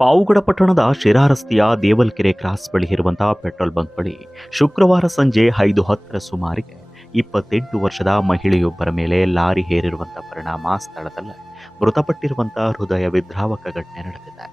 ಪಾವುಗಡ ಪಟ್ಟಣದ ಶಿರಾ ರಸ್ತೆಯ ದೇವಲ್ಕೆರೆ ಕ್ರಾಸ್ ಬಳಿ ಇರುವಂತಹ ಪೆಟ್ರೋಲ್ ಬಂಕ್ ಬಳಿ ಶುಕ್ರವಾರ ಸಂಜೆ ಐದು ಹತ್ತರ ಸುಮಾರಿಗೆ ಇಪ್ಪತ್ತೆಂಟು ವರ್ಷದ ಮಹಿಳೆಯೊಬ್ಬರ ಮೇಲೆ ಲಾರಿ ಹೇರಿರುವಂತಹ ಪರಿಣಾಮ ಸ್ಥಳದಲ್ಲೇ ಮೃತಪಟ್ಟಿರುವಂತಹ ಹೃದಯ ವಿದ್ರಾವಕ ಘಟನೆ ನಡೆದಿದೆ.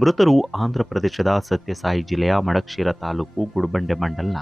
ಮೃತರು ಆಂಧ್ರ ಪ್ರದೇಶದ ಸತ್ಯಸಾಯಿ ಜಿಲ್ಲೆಯ ಮಡಕ್ಷೀರ ತಾಲೂಕು ಗುಡ್ಬಂಡೆ ಮಂಡಲ್ನ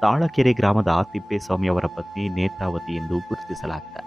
ತಾಳಕೆರೆ ಗ್ರಾಮದ ತಿಪ್ಪೇಸ್ವಾಮಿ ಅವರ ಪತ್ನಿ ನೇತ್ರಾವತಿ ಎಂದು ಗುರುತಿಸಲಾಗಿದೆ.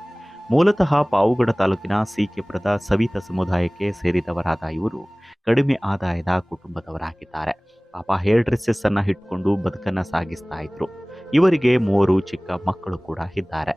ಮೂಲತಃ ಪಾವುಗಡ ತಾಲೂಕಿನ ಸಿಕೆಪುರದ ಸವಿತ ಸಮುದಾಯಕ್ಕೆ ಸೇರಿದವರಾದ ಇವರು ಕಡಿಮೆ ಆದಾಯದ ಕುಟುಂಬದವರಾಗಿದ್ದಾರೆ. ಪಾಪ ಹೇರ್ ಡ್ರೆಸ್ಸಸ್ ಅನ್ನ ಇಟ್ಕೊಂಡು ಬದುಕನ್ನ ಸಾಗಿಸ್ತಾ ಇದ್ರು. ಇವರಿಗೆ ಮೂವರು ಚಿಕ್ಕ ಮಕ್ಕಳು ಕೂಡ ಇದ್ದಾರೆ.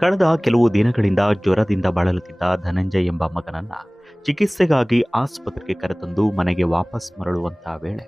ಕಳೆದ ಕೆಲವು ದಿನಗಳಿಂದ ಜ್ವರದಿಂದ ಬಳಲುತ್ತಿದ್ದ ಧನಂಜಯ್ ಎಂಬ ಮಗನನ್ನ ಚಿಕಿತ್ಸೆಗಾಗಿ ಆಸ್ಪತ್ರೆಗೆ ಕರೆತಂದು ಮನೆಗೆ ವಾಪಸ್ ಮರಳುವಂತಹ ವೇಳೆ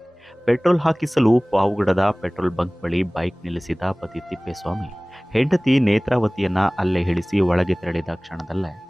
ಪೆಟ್ರೋಲ್ ಹಾಕಿಸಲು ಪಾವುಗಡದ ಪೆಟ್ರೋಲ್ ಬಂಕ್ ಬಳಿ ಬೈಕ್ ನಿಲ್ಲಿಸಿದ ಪತಿ ತಿಪ್ಪೇಸ್ವಾಮಿ ಹೆಂಡತಿ ನೇತ್ರಾವತಿಯನ್ನ ಅಲ್ಲೇ ಇಳಿಸಿ ಒಳಗೆ ತೆರಳಿದ ಕ್ಷಣದಲ್ಲೇ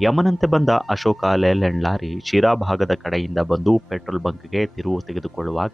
ಯಮನಂತೆ ಬಂದ ಅಶೋಕ ಲೇಲ್ಯಾಂಡ್ ಲಾರಿ ಶಿರಾ ಭಾಗದ ಕಡೆಯಿಂದ ಬಂದು ಪೆಟ್ರೋಲ್ ಬಂಕ್ಗೆ ತಿರುವು ತೆಗೆದುಕೊಳ್ಳುವಾಗ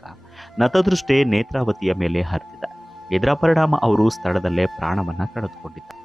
ನತದೃಷ್ಟೇ ನೇತ್ರಾವತಿಯ ಮೇಲೆ ಹರಿದಿದೆ ಇದರ ಪರಿಣಾಮ ಅವರು ಸ್ಥಳದಲ್ಲೇ ಪ್ರಾಣವನ್ನ ಕಳೆದುಕೊಂಡಿದ್ದಾರೆ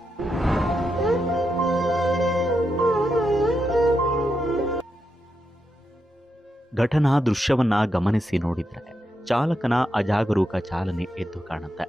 ಘಟನಾ ದೃಶ್ಯವನ್ನ ಗಮನಿಸಿ ನೋಡಿದರೆ ಚಾಲಕನ ಅಜಾಗರೂಕ ಚಾಲನೆ ಎದ್ದು ಕಾಣುತ್ತೆ.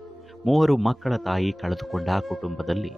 ಮೂವರು ಮಕ್ಕಳ ತಾಯಿ ಕಳೆದುಕೊಂಡ ಕುಟುಂಬದಲ್ಲಿ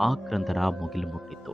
ಆಕ್ರಂದನ ಮುಗಿಲು ಮುಟ್ಟಿತ್ತು.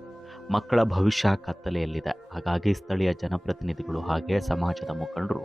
ಮಕ್ಕಳ ಭವಿಷ್ಯ ಕತ್ತಲೆಯಲ್ಲಿದೆ. ಹಾಗಾಗಿ ಸ್ಥಳೀಯ ಜನಪ್ರತಿನಿಧಿಗಳು ಹಾಗೆ ಸಮಾಜದ ಮುಖಂಡರು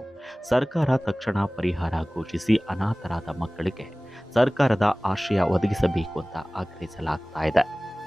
ಸರ್ಕಾರ ತಕ್ಷಣ ಪರಿಹಾರ ಘೋಷಿಸಿ ಅನಾಥರಾದ ಮಕ್ಕಳಿಗೆ ಸರ್ಕಾರದ ಆಶ್ರಯ ಒದಗಿಸಬೇಕು ಅಂತ ಆಗ್ರಹಿಸಲಾಗ್ತಾ ಇದೆ.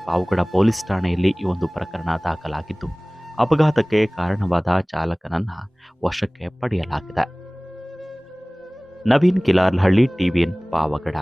ಪಾವಗಡ ಪೊಲೀಸ್ ಠಾಣೆಯಲ್ಲಿ ಈ ಒಂದು ಪ್ರಕರಣ ದಾಖಲಾಗಿದ್ದು, ಅಪಘಾತಕ್ಕೆ ಕಾರಣವಾದ ಚಾಲಕನನ್ನು ವಶಕ್ಕೆ ಪಡೆಯಲಾಗಿದೆ. ನವೀನ್ ಕಿಲಾರ್ಹಳ್ಳಿ, ಟಿವಿಎನ್, ಪಾವಗಡ.